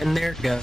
And there it goes.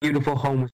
Beautiful home.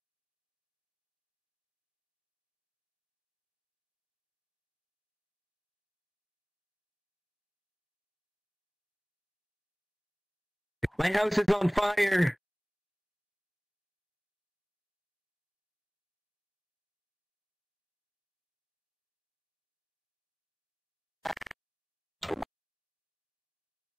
My house is on fire.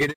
It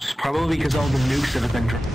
It's probably because all the nukes that have been dropped.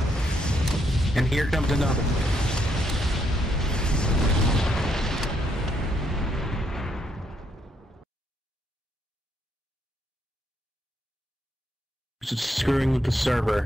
And here comes another. Just screwing with the server.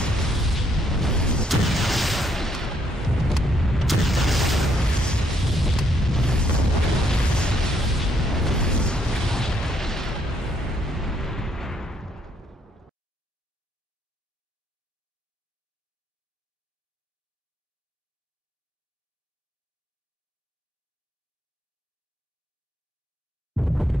you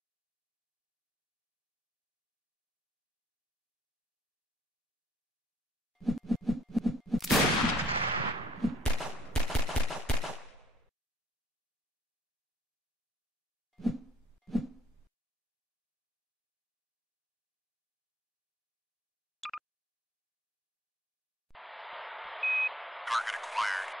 Target acquired.